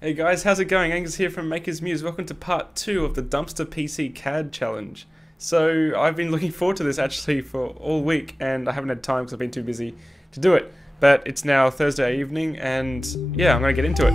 Hey guys, how's it going? Angus here from Maker's Muse. Welcome to part two of the Dumpster PC CAD challenge. So I've been looking forward to this actually for all week and I haven't had time because I've been too busy to do it. But it's now Thursday evening and yeah, I'm going to get into it.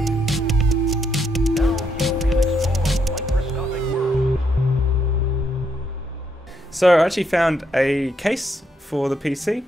So I actually found a case for the PC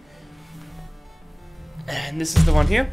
and this is the one here.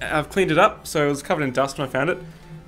I've cleaned it up, so it was covered in dust when I found it,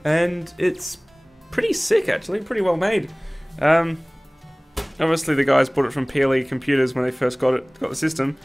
and it's pretty sick actually, pretty well made. Um, obviously the guys bought it from PLE Computers when they first got it, got the system.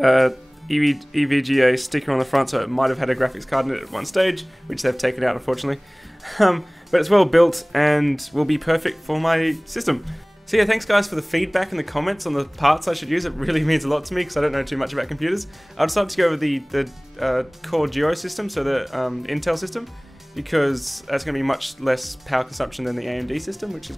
Uh, EV, EVGA sticker on the front, so it might have had a graphics card in it at one stage, which they've taken out unfortunately. Um, but it's well built and will be perfect for my system. So yeah, thanks guys for the feedback and the comments on the parts I should use. It really means a lot to me because I don't know too much about computers. I decided to go with the, the uh, Core Duo system, so the um, Intel system, because that's going to be much less power consumption than the AMD system, which is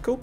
cool.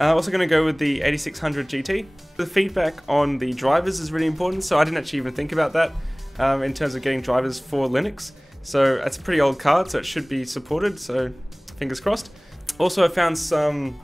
Uh, also going to go with the 8600 GT. The feedback on the drivers is really important, so I didn't actually even think about that um, in terms of getting drivers for Linux. So that's a pretty old card, so it should be supported, so fingers crossed. Also I found some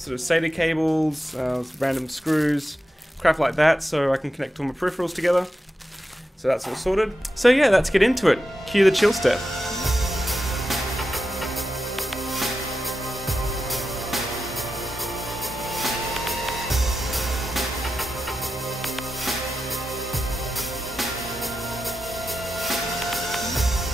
sort of SATA cables, uh, random screws, crap like that, so I can connect all my peripherals together. So that's all sorted. So yeah, let's get into it. Cue the chill step.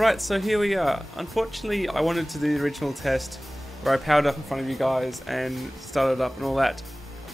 Alright, so here we are. Unfortunately, I wanted to do the original test where I powered up in front of you guys and started up and all that.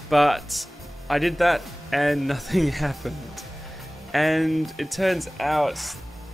But I did that and nothing happened. And it turns out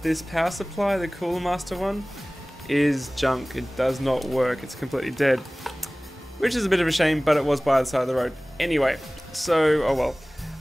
this power supply, the Cooler Master one, is junk. It does not work. It's completely dead. Which is a bit of a shame, but it was by the side of the road. Anyway, so, oh well.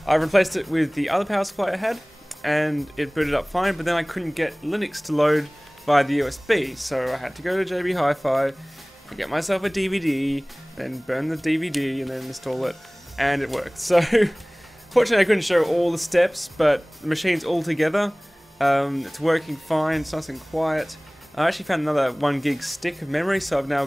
I replaced it with the other power supply I had, and it booted up fine, but then I couldn't get Linux to load via the USB, so I had to go to JB Hi-Fi, and get myself a DVD, then burn the DVD, and then install it, and it worked. So, fortunately I couldn't show all the steps, but the machine's all together, um, it's working fine, it's nice and quiet. I actually found another 1 gig stick of memory, so I've now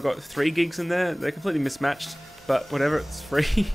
got 3 gigs in there. They're completely mismatched, but whatever, it's free.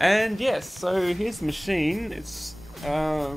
and yes, so here's the machine. It's uh,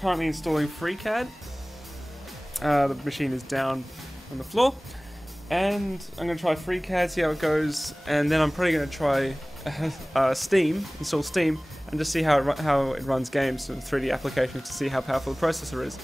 currently installing FreeCAD. Uh, the machine is down on the floor. And I'm going to try FreeCAD, see how it goes. And then I'm probably going to try uh, Steam, install Steam, and just see how it, how it runs games and 3D applications to see how powerful the processor is.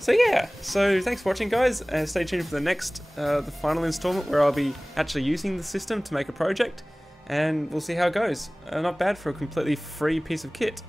So yeah, so thanks for watching guys, uh, stay tuned for the next, uh, the final installment where I'll be actually using the system to make a project, and we'll see how it goes. Uh, not bad for a completely free piece of kit.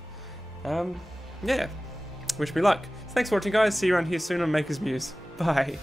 Um, yeah, wish me luck. Thanks for watching guys, see you around here soon on Maker's Muse. Bye.